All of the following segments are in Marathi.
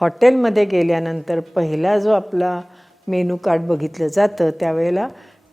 हॉटेलमध्ये गेल्यानंतर पहिला जो आपला मेनू कार्ड बघितलं जातं त्यावेळेला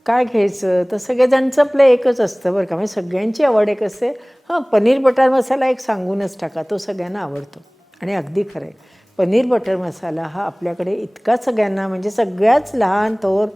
काय घ्यायचं? तर सगळेजणचं आपलं एकच असतं बरं का. म्हणजे सगळ्यांची आवड एक असते. हां पनीर बटर मसाला एक सांगूनच टाका. तो सगळ्यांना आवडतो. आणि अगदी खरं आहे पनीर बटर मसाला हा आपल्याकडे इतका सगळ्यांना म्हणजे सगळ्याच लहान थोर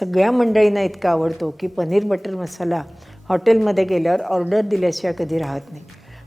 सगळ्या मंडळींना इतका आवडतो की पनीर बटर मसाला हॉटेलमध्ये गेल्यावर ऑर्डर दिल्याशिवाय कधी राहत नाही.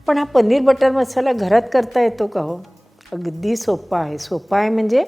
पण हा पनीर बटर मसाला घरात करता येतो का हो? अगदी सोपा आहे. सोपा आहे म्हणजे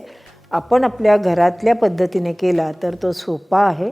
आपण आपल्या घरातल्या पद्धतीने केला तर तो सोपा आहे.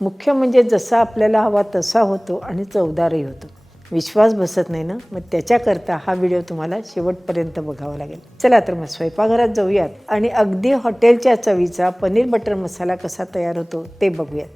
मुख्य म्हणजे जसा आपल्याला हवा तसा होतो आणि चवदारही होतो. विश्वास बसत नाही ना? मग त्याच्याकरता हा व्हिडिओ तुम्हाला शेवटपर्यंत बघावा लागेल. चला तर मग स्वयंपाकघरात जाऊयात आणि अगदी हॉटेलच्या चवीचा पनीर बटर मसाला कसा तयार होतो ते बघूयात.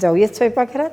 जाऊयात स्वयंपाकघरात?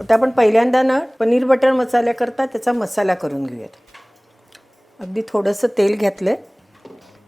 आता आपण पहिल्यांदा ना पनीर बटर मसाल्याकरता त्याचा मसाला करून घेऊयात. अगदी थोडंसं तेल घातलं आहे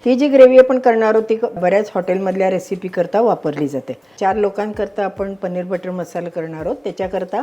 ही जी ग्रेव्ही आपण करणार आहोत ती बऱ्याच हॉटेलमधल्या रेसिपीकरता वापरली जाते. चार लोकांकरता आपण पनीर बटर मसाला करणार आहोत. त्याच्याकरता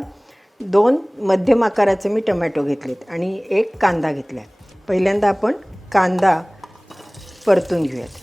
दोन मध्यम आकाराचे मी टमॅटो घेतलेत आणि एक कांदा घेतला आहे पहिल्यांदा आपण कांदा परतून घेऊयात.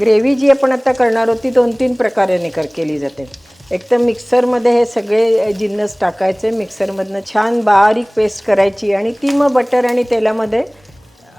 ग्रेव्ही जी आपण आता करणार आहोत ती दोन तीन प्रकाराने कर केली जाते. एक तर मिक्सरमध्ये हे सगळे जिन्नस टाकायचे. मिक्सरमधनं छान बारीक पेस्ट करायची आणि ती मग बटर आणि तेलामध्ये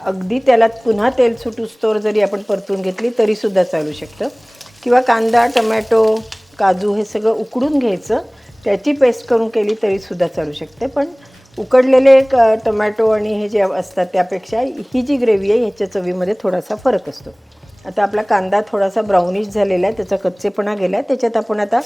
अगदी त्याला पुन्हा तेल सुटूस्तोवर जरी आपण परतून घेतली तरीसुद्धा चालू शकतं. किंवा कांदा टमॅटो काजू हे सगळं उकडून घ्यायचं. त्याची पेस्ट करून केली तरीसुद्धा चालू शकते. पण उकडलेले क टमॅटो आणि हे जे असतात त्यापेक्षा ही जी ग्रेव्ही आहे ह्याच्या चवीमध्ये थोडासा फरक असतो. आता आपला कांदा थोडासा ब्राउनिश झालेला आहे त्याचा कच्चेपणा गेला आहे त्याच्यात आपण आता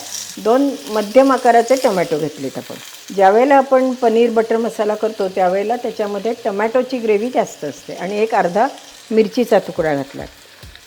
दोन मध्यम आकाराचे टमॅटो घेतलेत आपण. ज्यावेळेला आपण पनीर बटर मसाला करतो त्यावेळेला त्याच्यामध्ये टमॅटोची ग्रेव्ही जास्त असते आणि एक अर्धा मिरचीचा तुकडा घातला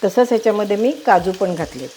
तसंच ह्याच्यामध्ये मी काजू पण घातलेत.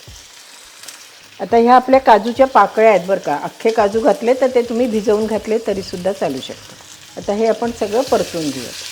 आता ह्या आपल्या काजूच्या पाकळ्या आहेत बरं का. अख्खे काजू घातले तर ते तुम्ही भिजवून घातले तरीसुद्धा चालू शकतं. आता हे आपण सगळं परतून घेऊयात.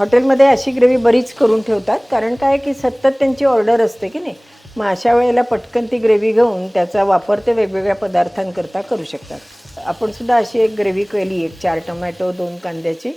हॉटेलमध्ये अशी ग्रेव्ही बरीच करून ठेवतात. कारण काय की सतत त्यांची ऑर्डर असते की नाही मग अशा वेळेला पटकन ती ग्रेव्ही घेऊन त्याचा वापर ते वेगवेगळ्या पदार्थांकरता करू शकतात. आपण सुद्धा अशी एक ग्रेव्ही केली एक चार टमॅटो दोन कांद्याची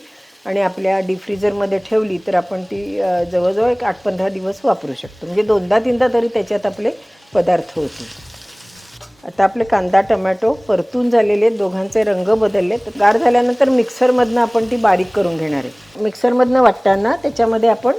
आणि आपल्या डीप फ्रीजरमध्ये ठेवली तर आपण ती जवळजवळ एक आठ पंधरा दिवस वापरू शकतो. म्हणजे दोनदा तीनदा तरी त्याच्यात आपले पदार्थ होतील. आता आपले कांदा टमॅटो परतून झालेले आहेत, दोघांचे रंग बदलले तर गार झाल्यानंतर मिक्सरमधनं आपण ती बारीक करून घेणार आहे. मिक्सरमधनं वाटताना त्याच्यामध्ये आपण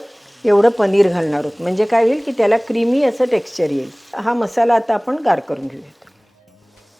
एवढं पनीर घालणार आहोत. म्हणजे काय होईल की त्याला क्रीमी असं टेक्स्चर येईल. हा मसाला आता आपण गार करून घेऊयात.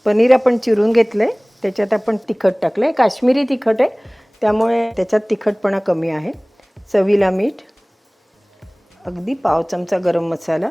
पनीर आपण चिरून घेतलं आहे त्याच्यात आपण तिखट टाकलं आहे काश्मीरी तिखट आहे. त्यामुळे त्याच्यात तिखटपणा कमी आहे. चवीला मीठ अगदी पाव चमचा गरम मसाला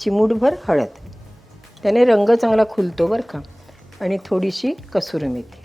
चिमूटभर हळद. त्याने रंग चांगला खुलतो बरं का. आणि थोडीशी कसुरी मेथी.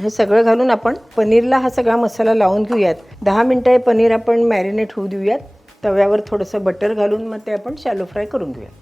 हे सगळं घालून आपण पनीरला हा सगळा मसाला लावून घेऊयात. दहा मिनटं हे पनीर आपण मॅरिनेट होऊ देऊयात. तव्यावर थोडंसं बटर घालून मग ते आपण शॅलो फ्राय करून घेऊयात.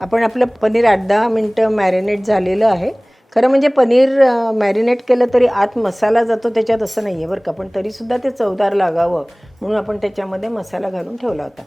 आपण आपलं पनीर आठ दहा मिनटं मॅरिनेट झालेलं आहे. खरं म्हणजे पनीर मॅरिनेट केलं तरी आत मसाला जातो त्याच्यात असं नाही आहे बरं का. पण तरीसुद्धा ते चवदार लागावं म्हणून आपण त्याच्यामध्ये मसाला घालून ठेवला होता.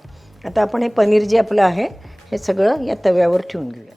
आता आपण हे पनीर जे आपलं आहे हे सगळं या तव्यावर ठेवून घेऊया.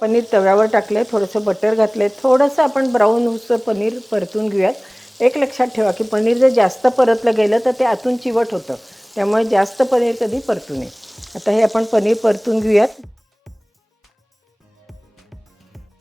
पनीर तव्यावर टाकलं आहे थोडंसं बटर घातलं आहे थोडंसं आपण ब्राऊन होसं पनीर परतून घेऊयात. एक लक्षात ठेवा की पनीर जर जास्त परतलं गेलं तर ते आतून चिवट होतं. त्यामुळे जास्त पनीर कधी परतू नये. आता हे आपण पनीर परतून घेऊयात.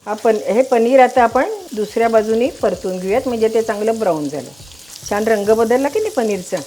हा पन हे पनीर आता आपण दुसऱ्या बाजूनी परतून घेऊयात. म्हणजे ते चांगलं ब्राऊन झालं. छान रंग बदलला की नाही पनीरचा?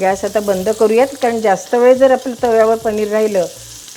गॅस आता बंद करूयात कारण जास्त वेळ जर आपलं तव्यावर पनीर राहिलं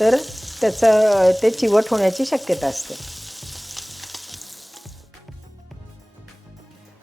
तर त्याचं ते चिवट होण्याची शक्यता असते.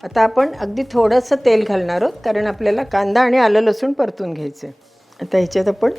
आता आपण अगदी थोडंसं तेल घालणार आहोत कारण आपल्याला कांदा आणि आलं लसूण परतून घ्यायचं आहे आता ह्याच्यात आपण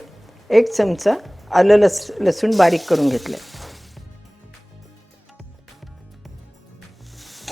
एक चमचा आलं लस लसूण बारीक करून घेतलं आहे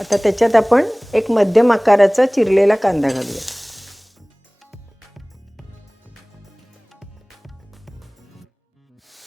आता त्याच्यात आपण एक मध्यम आकाराचा चिरलेला कांदा घालूया.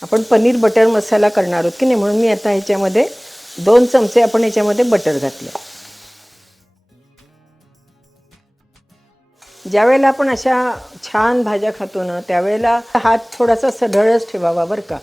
आपण पनीर बटर मसाला करणार आहोत की नाही म्हणून मी आता ह्याच्यामध्ये दोन चमचे आपण ह्याच्यामध्ये बटर घातले. ज्यावेळेला आपण अशा छान भाज्या खातो ना त्यावेळेला हात थोडासा सढळच ठेवावा बरं का.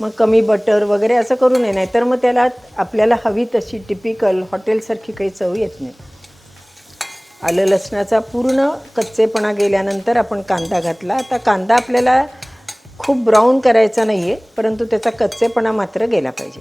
मग कमी बटर वगैरे असं करू नये नाहीतर मग त्याला आपल्याला हवी तशी टिपिकल हॉटेलसारखी काही चव येत नाही. आलं लसणाचा पूर्ण कच्चेपणा गेल्यानंतर आपण कांदा घातला. आता कांदा आपल्याला खूप ब्राऊन करायचा नाही आहे परंतु त्याचा कच्चेपणा मात्र गेला पाहिजे.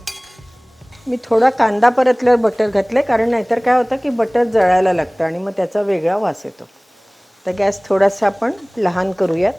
मी थोडा कांदा परतल्यावर बटर घातलं आहे कारण नाहीतर काय होतं की बटर जळायला लागतं आणि मग त्याचा वेगळा वास येतो. तर गॅस थोडासा आपण लहान करूयात.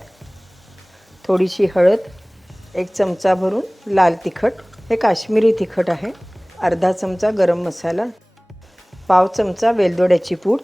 थोडीशी हळद एक चमचा भरून लाल तिखट हे काश्मीरी तिखट आहे. अर्धा चमचा गरम मसाला पाव चमचा वेलदोड्याची पूड.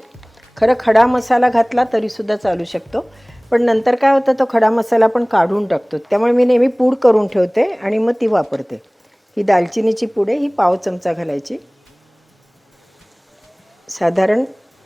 खरं खडा मसाला घातला तरीसुद्धा चालू शकतो. पण नंतर काय होतं तो खडा मसाला पण काढून टाकतो. त्यामुळे मी नेहमी पूड करून ठेवते आणि मग ती वापरते. ही दालचिनीची पूड आहे ही पाव चमचा घालायची. साधारण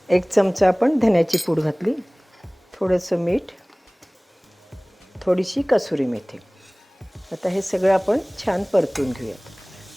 एक चमचा आपण धन्याची पूड घातली. थोडंसं मीठ थोडीशी कसुरी मेथी. आता हे सगळं आपण छान परतून घेऊयात.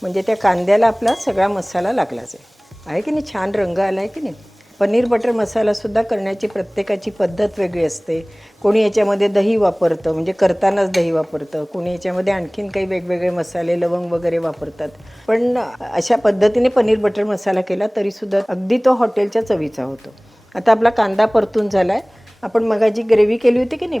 म्हणजे त्या कांद्याला आपला सगळा मसाला लागलाच आहे. आहे की नाही? छान रंग आला आहे की नाही? पनीर बटर मसालासुद्धा करण्याची प्रत्येकाची पद्धत वेगळी असते. कोणी याच्यामध्ये दही वापरतं म्हणजे करतानाच दही वापरतं. कोणी याच्यामध्ये आणखीन काही वेगवेगळे मसाले लवंग वगैरे वापरतात. पण अशा पद्धतीने पनीर बटर मसाला केला तरीसुद्धा अगदी तो हॉटेलच्या चवीचा होतो. आता आपला कांदा परतून झाला आहे आपण मगाची ग्रेव्ही केली होती की नाही?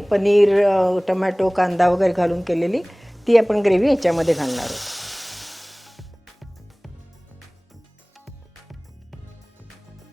पनीर टमॅटो कांदा वगैरे घालून केलेली. ती आपण ग्रेव्ही याच्यामध्ये घालणार आहोत.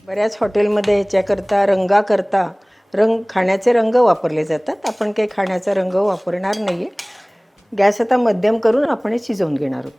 बऱ्याच हॉटेलमध्ये ह्याच्याकरता रंगाकरता रंग खाण्याचे रंग वापरले जातात. आपण काही खाण्याचा रंग वापरणार नाही आहे गॅस आता मध्यम करून आपण हे शिजवून घेणार आहोत.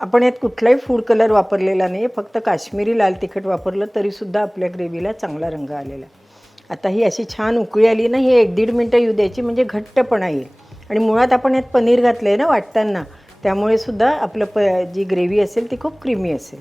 आपण यात कुठलाही फूड कलर वापरलेला नाही आहे फक्त काश्मीरी लाल तिखट वापरलं तरीसुद्धा आपल्या ग्रेव्हीला चांगला रंग आलेला आहे. आता ही अशी छान उकळी आली ना ही एक दीड मिनटं येऊ द्यायची म्हणजे घट्टपणा येईल. आणि मुळात आपण यात पनीर घातलं आहे ना वाटताना त्यामुळे सुद्धा आपलं प जी ग्रेव्ही असेल ती खूप क्रीमी असेल.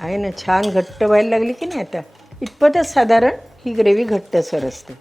आहे ना छान घट्ट व्हायला लागली की नाही आता? इतपतच साधारण ही ग्रेव्ही घट्टसर असते.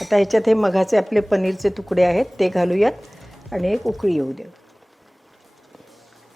आता ह्याच्यात हे मघाचे आपले पनीरचे तुकडे आहेत ते घालूयात आणि एक उकळी येऊ देऊ.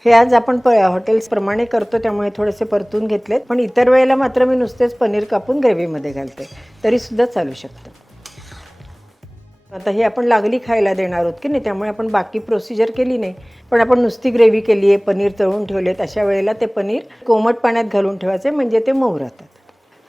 हे आज आपण प हॉटेल्सप्रमाणे करतो त्यामुळे थोडेसे परतून घेतलेत. पण इतर वेळेला मात्र मी नुसतेच पनीर कापून ग्रेव्हीमध्ये घालते. तरीसुद्धा चालू शकतं. आता ही आपण लागली खायला देणार आहोत की नाही त्यामुळे आपण बाकी प्रोसिजर केली नाही. पण आपण नुसती ग्रेव्ही केली आहे पनीर तळून ठेवलेत अशा वेळेला ते पनीर कोमट पाण्यात घालून ठेवायचे म्हणजे ते मऊ राहतात.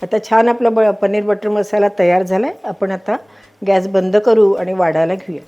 आता छान आपला ब पनीर बटर मसाला तयार झाला आहे आपण आता गॅस बंद करू आणि वाढायला घेऊया.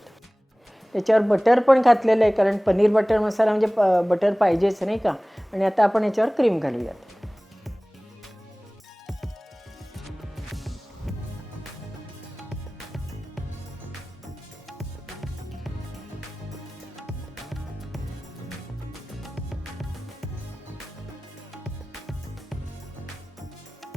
त्याच्यावर बटर पण घातलेलं आहे कारण पनीर बटर मसाला म्हणजे प बटर पाहिजेच नाही का? आणि आता आपण याच्यावर क्रीम घालूयात.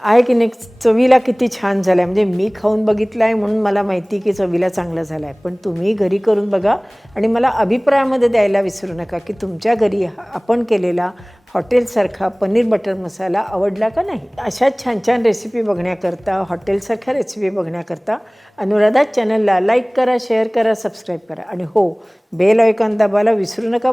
आहे की नाही? चवीला किती छान झालं आहे म्हणजे मी खाऊन बघितलं आहे म्हणून मला माहिती की चवीला चांगलं झालं आहे पण तुम्ही घरी करून बघा आणि मला अभिप्रायामध्ये द्यायला विसरू नका की तुमच्या घरी आपण केलेला हॉटेलसारखा पनीर बटर मसाला आवडला का नाही? अशा छान छान रेसिपी बघण्याकरता हॉटेलसारख्या रेसिपी बघण्याकरता अनुराधा चॅनलला लाईक करा शेअर करा सबस्क्राईब करा. आणि हो बेल आयकॉन दाबायला विसरू नका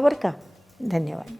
बरं का? धन्यवाद.